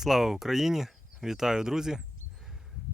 Слава Україні! Вітаю, друзі!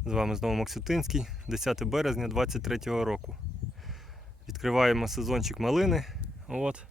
З вами знову Максютинський, 10 березня 2023 року. Відкриваємо сезончик малини. От.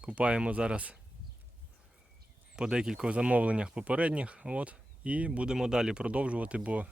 Купаємо зараз по декількох замовленнях попередніх. От. І будемо далі продовжувати, бо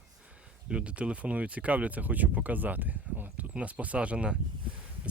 люди телефонують, цікавляться, хочу показати. От. Тут у нас посаджена,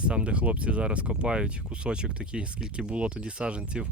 там, де хлопці зараз копають, кусочок такий, скільки було тоді саджанців.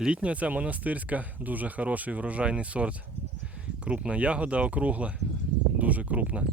Літня ця монастирська, дуже хороший врожайний сорт. Крупна ягода округла, дуже крупна.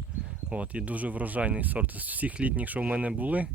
От, і дуже врожайний сорт. З всіх літніх, що в мене були,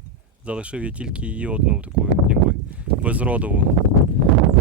залишив я тільки її одну таку, якби безродову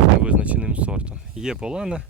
невизначеним сортом. Є полана,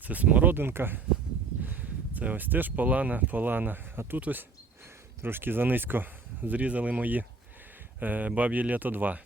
це смородинка. Це ось теж полана, полана. А тут ось трошки занизько зрізали мої е, баб'є літо 2.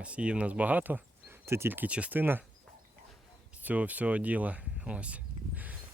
Ось її в нас багато. Це тільки частина цього всього діла. Ось.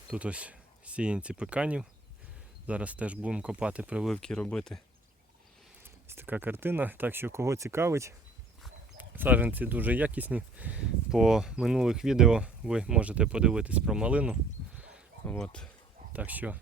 Тут ось сіянці пеканів. Зараз теж будемо копати прививки робити. Ось така картина. Так що кого цікавить, саджанці дуже якісні. По минулих відео ви можете подивитись про малину. От. Так що,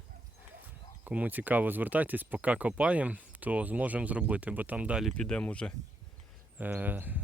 кому цікаво, звертайтесь, поки копаємо, то зможемо зробити, бо там далі підемо вже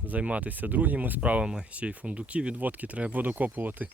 займатися другими справами. Ще й фундуки відводки треба докопувати.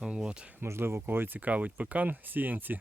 От. Можливо, кого цікавить пекан сіянці.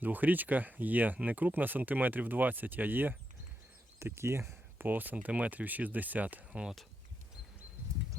Двохрічка є не крупна сантиметрів 20, а є такі по сантиметрів 60. От.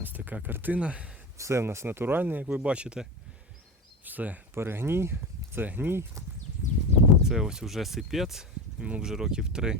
Ось така картина. Все в нас натуральне, як ви бачите. Все перегній, це гній. Це ось уже сипець, йому вже років 3.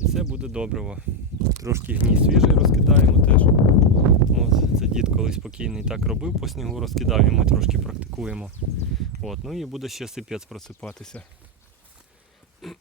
І це буде добриво. Трошки гній свіжий розкидаємо теж. От, це дід колись спокійний так робив, по снігу розкидав, і ми трошки практикуємо. От, ну і буде ще сипець просипатися.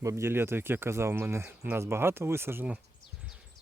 Баб'є літо, як я казав, у мене у нас багато висаджено.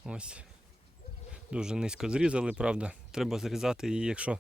Ось. Дуже низько зрізали, правда. Треба зрізати її, якщо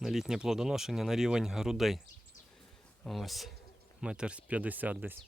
на літнє плодоношення на рівень грудей. Ось, метр 50 десь.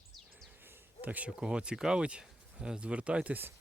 Так що, кого цікавить, звертайтесь.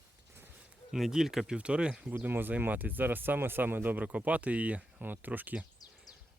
Неділька, півтори будемо займатися. Зараз саме-саме добре копати її. От, трошки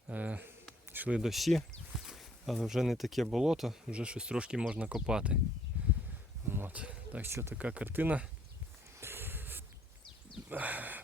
е, йшли дощі, але вже не таке болото, вже щось трошки можна копати. От. Так що така картина.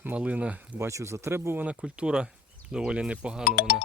Малина, бачу, затребувана культура, доволі непогано вона.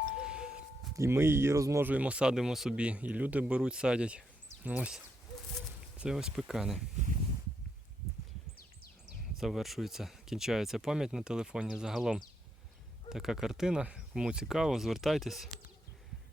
І ми її розмножуємо, садимо собі, і люди беруть, садять. Ну ось, це ось пекани. Завершується, кінчається пам'ять на телефоні. Загалом така картина. Кому цікаво, звертайтесь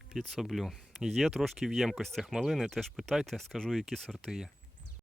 під соблю. Є трошки в ємкостях малини, теж питайте, скажу, які сорти є.